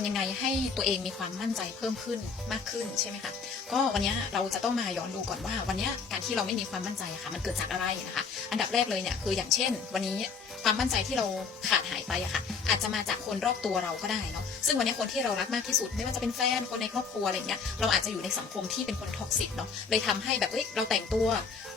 ำยังไงให้ตัวเองมีความมั่นใจเพิ่มขึ้นมากขึ้นใช่ไหมคะก็วันนี้เราจะต้องมาย้อนดูก่อนว่า วันนี้การที่เราไม่มีความมั่นใจค่ะมันเกิดจากอะไรนะคะ อันดับแรกเลยเนี่ยคืออย่างเช่น วันนี้ความมั่นใจที่เราขาดหายไปอะค่ะ อาจจะมาจากคนรอบตัวเราก็ได้เนาะซึ่งวันนี้คนที่เรารักมากที่สุด ไม่ว่าจะเป็นแฟนคนในครอบครัวอะไรอย่างเงี้ยเราอาจจะอยู่ในสังคมที่เป็นคนท็อกซิกเนาะเลยทำให้แบบเฮ้ยเราแต่งตัว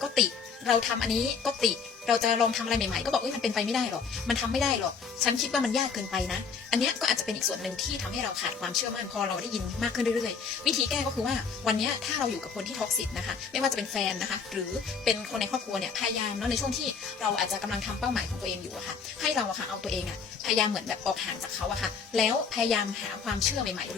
ก็ติ เราทำอันนี้ก็ติ เราจะลองทำอะไรใหม่ๆ ก็บอกว่ามันเป็นไปไม่ได้หรอก มันทำไม่ได้หรอก ฉันคิดว่ามันยากเกินไปนะ อันนี้ก็อาจจะเป็นอีกส่วนหนึ่งที่ทำให้เราขาดความเชื่อมั่นพอเราได้ยินมากขึ้นเรื่อยๆ วิธีแก้ก็คือว่าวันนี้ถ้าเราอยู่กับคนที่ท็อกซิตนะคะ ไม่ว่าจะเป็นแฟนนะคะ หรือเป็นคนในครอบครัวเนี่ย พยายามเนาะในช่วงที่เราอาจจะกำลังทำเป้าหมายของตัวเองอยู่อะค่ะ ให้เราอะค่ะเอาตัวเองอะ พยายามเหมือนแบบออกห่างจากเขาอะค่ะ แล้วพยายามหาความเชื่อใหม่ๆ ห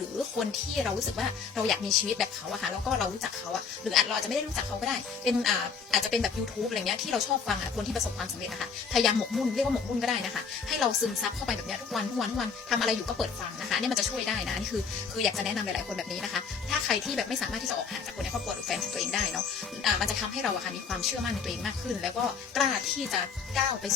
รือคนที่เรารู้สึกว่าเราอยากมีชีวิตแบบเขาอะค่ะแล้วก็เรารู้จักเขาอะหรืออาจเราอาจจะไม่ได้รู้จักเขาก็ได้ เป็นอ่าอาจจะเป็นแบบ YouTube อะไรเงี้ยที่เราชอบฟังอะคนที่ประสบความสำเร็จนะค่ะพยายามหมกมุ่นเรียกว่าหมกมุ่นก็ได้นะคะให้เราซึมซับเข้าไปแบบเนี้ยทุกวันทุกวันทุกวันทำอะไรอยู่ก็เปิดฟังนะคะนี่มันจะช่วยได้นะนี่คือคืออยากจะแนะนำหลายๆคนแบบนี้นะคะ ถ้าใครที่แบบไม่สามารถที่จะออกห่างจากคนในครอบครัวหรือแฟนของตัวเองได้เนาะอ่ามันจะทำให้เราอะค่ะมีความเชื่อมั่นในตัวเองมากขึ้น แล้วก็กล้าที่จะก้าวไป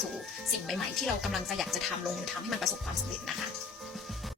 สู่สิ่งใหม่ ๆ ที่เรากำลังจะอยากจะทำลงมือทำให้มันประสบความสำเร็จนะคะ